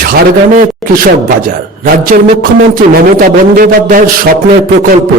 ঝাড়গ্রামে কৃষক বাজার। রাজ্যের মুখ্যমন্ত্রী মমতা বন্দ্যোপাধ্যায়ের স্বপ্নের প্রকল্প,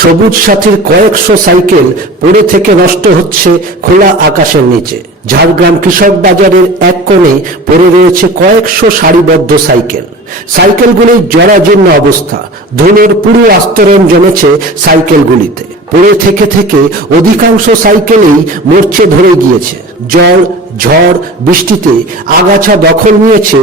সবুজ সাথীর কয়েকশো সাইকেল পড়ে থেকে নষ্ট হচ্ছে খোলা আকাশের নিচে। ঝাড়গ্রাম কৃষক বাজারের এক কোণে পড়ে রয়েছে কয়েকশো সারিবদ্ধ সাইকেল। সাইকেলগুলির জরাজীর্ণ অবস্থা। ধুলোর পুরো আস্তরণ জমেছে সাইকেলগুলিতে। পড়ে থেকে থেকে অধিকাংশ সাইকেলেই মরচে ধরে গিয়েছে। জল ঝড়, বৃষ্টিতে আগাছা দখল নিয়েছে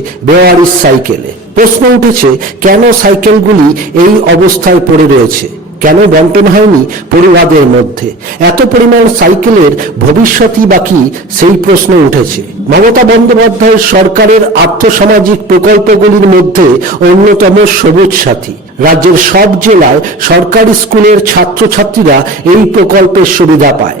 বেওয়ারিস সাইকেলে। প্রশ্ন উঠেছে, কেন সাইকেলগুলি এই অবস্থায় পড়ে রয়েছে? কেন বন্টন হয়নি পরিবাদের মধ্যে? এত পরিমাণ সাইকেলের ভবিষ্যৎই বাকি সেই প্রশ্ন উঠেছে। মমতা বন্দ্যোপাধ্যায়ের সরকারের আর্থসামাজিক প্রকল্পগুলির মধ্যে অন্যতম সবুজ সাথী। রাজ্যের সব জেলায় সরকারি স্কুলের ছাত্রছাত্রীরা এই প্রকল্পের সুবিধা পায়।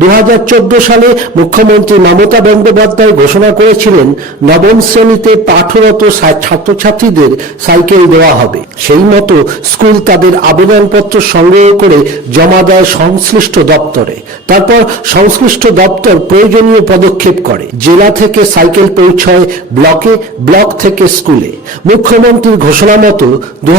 দু হাজার চোদ্দ সালে মুখ্যমন্ত্রী মমতা বন্দ্যোপাধ্যায় ঘোষণা করেছিলেন, নবম শ্রেণীতে পাঠরত ছাত্রছাত্রীদের সাইকেল দেওয়া হবে। সেই মতো স্কুল তাদের আবেদনপত্র সংগ্রহ করে জমা দেয় সংশ্লিষ্ট দপ্তরে। তারপর সংশ্লিষ্ট দপ্তর প্রয়োজনীয় পদক্ষেপ করে। জেলা থেকে সাইকেল পৌঁছয়, ব্লকে, ব্লক থেকে স্কুলে। মুখ্যমন্ত্রীর ঘোষণা মতো দু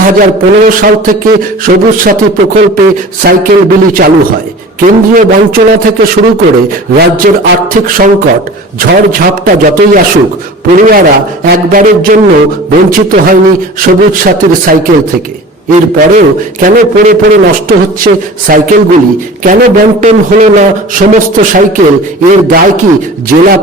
হাজার পনেরো সাল থেকে সবুজ সাথী প্রকল্পে সাইকেল বিলি চালু হয়। কেন্দ্রীয় বঞ্চনা থেকে শুরু করে রাজ্যের আর্থিক সংকট, ঝড় ঝাপটা যতই আসুক, পড়ুয়ারা একবারের জন্য বঞ্চিত হয়নি সবুজ সাথীর সাইকেল থেকে। এরপরেও কেন পড়ে পড়ে নষ্ট হচ্ছে সাইকেলগুলি? কেন বন্টন হলো না সমস্ত সাইকেল? এর দায় কি জেলা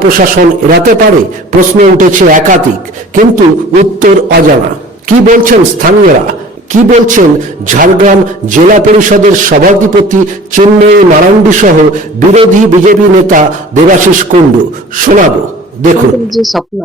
প্রশাসন এড়াতে পারে? প্রশ্ন উঠেছে একাধিক, কিন্তু উত্তর অজানা। কি বলছেন স্থানীয়রা? কি বলছেন ঝাড়গ্রাম জেলা পরিষদের সভাধিপতি চিন্ময়ী মারান্ডি সহ বিরোধী বিজেপি নেতা দেবাশিস কুণ্ডু? শোনাবো, দেখুন। যে স্বপ্ন,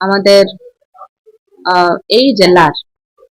আমাদের এই জেলার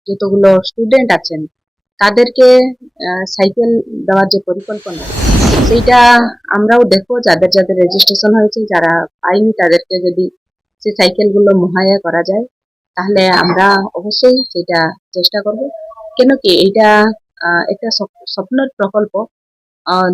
যতগুলো স্টুডেন্ট আছেন, তাদেরকে সাইকেল দেওয়ার যে পরিকল্পনা, সেইটা আমরাও দেখো যাদের যাদের রেজিস্ট্রেশন হয়েছে, যারা পাইনি তাদেরকে যদি সেই সাইকেলগুলো মুহাইয়া করা যায়, তাহলে আমরা অবশ্যই সেটা চেষ্টা করব। কেন কি এটা একটা স্বপ- স্বপ্নের প্রকল্প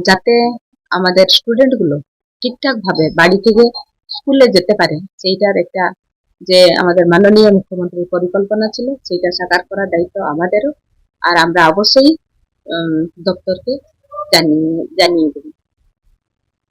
যাতে আমাদের স্টুডেন্টগুলো ঠিকঠাক ভাবে বাড়ি থেকে স্কুলে যেতে পারে। সেইটার একটা যে আমাদের মাননীয় মুখ্যমন্ত্রীর পরিকল্পনা ছিল, সেইটা সাকার করার দায়িত্ব আমাদেরও। আর আমরা অবশ্যই দপ্তরকে জানিয়ে জানিয়ে দেব।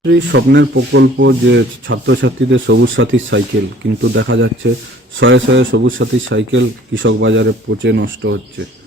এই স্বপ্নের প্রকল্প যে ছাত্রছাত্রীদের সবুজ সাথীর সাইকেল, কিন্তু দেখা যাচ্ছে শয়ে শয়ে সবুজ সাথীর সাইকেল কৃষক বাজারে পচে নষ্ট হচ্ছে।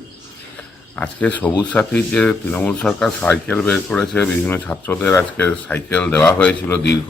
আজকে সবুজ সাথীর যে তৃণমূল সরকার সাইকেল বের করেছে, বিভিন্ন ছাত্রদের আজকে সাইকেল দেওয়া হয়েছিল দীর্ঘ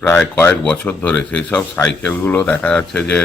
প্রায় কয়েক বছর ধরে। সেই সব সাইকেলগুলো দেখা যাচ্ছে যে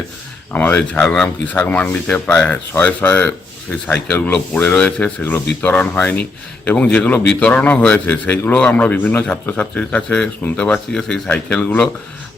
আমাদের ঝাড়গ্রাম কৃষক মান্ডিতে প্রায় শয়ে শয়ে সেই সাইকেলগুলো পড়ে রয়েছে, সেগুলো বিতরণ হয়নি এবং যেগুলো বিতরণও হয়েছে সেইগুলো আমরা বিভিন্ন ছাত্রছাত্রীর কাছে শুনতে পাচ্ছি যে সেই সাইকেলগুলো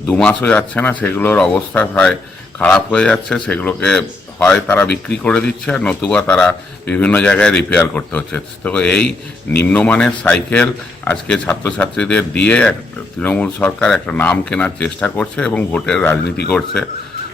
দু মাসও যাচ্ছে না, সেগুলোর অবস্থা হয় খারাপ হয়ে যাচ্ছে, সেগুলোকে হয় তারা বিক্রি করে দিচ্ছে নতুবা তারা বিভিন্ন জায়গায় রিপেয়ার করতে হচ্ছে। তো এই নিম্নমানের সাইকেল আজকে ছাত্রছাত্রীদের দিয়ে এক- তৃণমূল সরকার একটা নাম কেনার চেষ্টা করছে এবং ভোটের রাজনীতি করছে।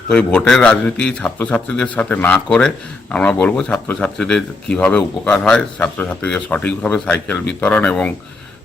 তো এই ভোটের রাজনীতি ছাত্রছাত্রীদের সাথে না করে আমরা বলব ছাত্রছাত্রীদের কীভাবে উপকার হয়, ছাত্রছাত্রীদের সঠিকভাবে সাইকেল বিতরণ এবং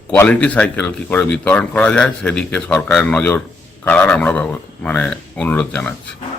কোয়ালিটি সাইকেল কি করে বিতরণ করা যায়, সেদিকে সরকারের নজর কাড়ার আমরা মানে অনুরোধ জানাচ্ছি।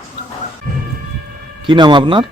কি নাম আপনার?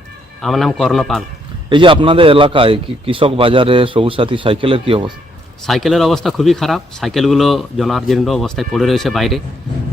আমার নাম কর্ণপাল। এই যে আপনাদের এলাকায় কি- কৃষক বাজারে সবুজ সাথী সাইকেলের কি অবস্থা? সাইকেলের অবস্থা খুবই খারাপ। সাইকেলগুলো জনার্জীর্ণ অবস্থায় পড়ে রয়েছে বাইরে।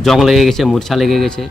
জং লেগে গেছে মূর্ছা লেগে গেছে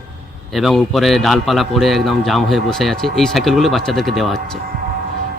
এবং উপরে ডালপালা পড়ে একদম জাম হয়ে বসে আছে। এই সাইকেলগুলো বাচ্চাদেরকে দেওয়া হচ্ছে।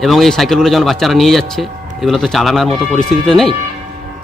এবং এই সাইকেলগুলো যখন বাচ্চারা নিয়ে যাচ্ছে এগুলো তো চালানোর মতো পরিস্থিতিতে নেই।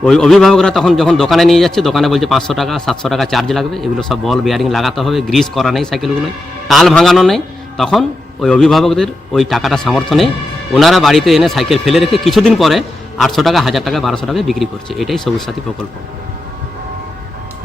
ওই অভিভাবকরা তখন যখন দোকানে নিয়ে যাচ্ছে দোকানে বলছে পাঁচশো টাকা সাতশো টাকা চার্জ লাগবে। এগুলো সব বল বিয়ারিং লাগাতে হবে গ্রিস করা নেই সাইকেলগুলোয়। টাল ভাঙানো নেই। তখন ওই অভিভাবকদের ওই টাকাটা সামর্থ্য নেই ওনারা বাড়িতে এনে সাইকেল ফেলে রেখে কিছুদিন পরে আটশো টাকা হাজার টাকা বারোশো টাকা বিক্রি করছে। এটাই সবুজ সাথী প্রকল্প।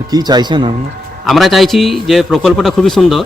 কি চাইছেন আপনার? আমরা চাইছি যে প্রকল্পটা খুবই সুন্দর।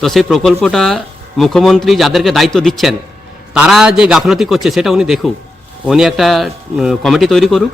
তো সেই প্রকল্পটা মুখ্যমন্ত্রী যাদেরকে দায়িত্ব দিচ্ছেন তারা যে গাফলতি করছে সেটা উনি দেখুক। উনি একটা কমিটি তৈরি করুক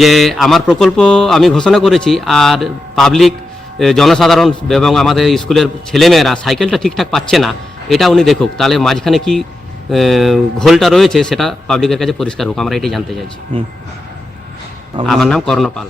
যে আমার প্রকল্প আমি ঘোষণা করেছি আর পাবলিক জনসাধারণ এবং আমাদের স্কুলের ছেলেমেয়েরা সাইকেলটা ঠিকঠাক পাচ্ছে না এটা উনি দেখুক। তাহলে মাঝখানে কি ঘোলটা রয়েছে সেটা পাবলিকের কাছে পরিষ্কার হোক আমরা এটাই জানতে চাইছি। আমার নাম কর্ণপাল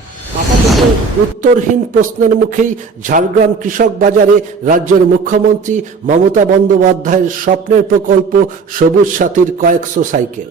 উত্তরহীন প্রশ্নের মুখেই ঝাড়গ্রাম কৃষক বাজারে রাজ্যের মুখ্যমন্ত্রী মমতা বন্দ্যোপাধ্যায়ের স্বপ্নের প্রকল্প সবুজ সাথীর কয়েকশো সাইকেল।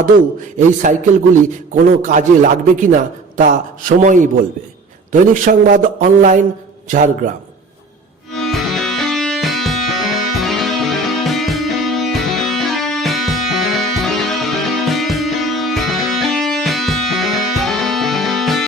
আদৌ এই সাইকেলগুলি কোনো কাজে লাগবে কিনা তা সময়ই বলবে। দৈনিক সংবাদ অনলাইন ঝাড়গ্রাম।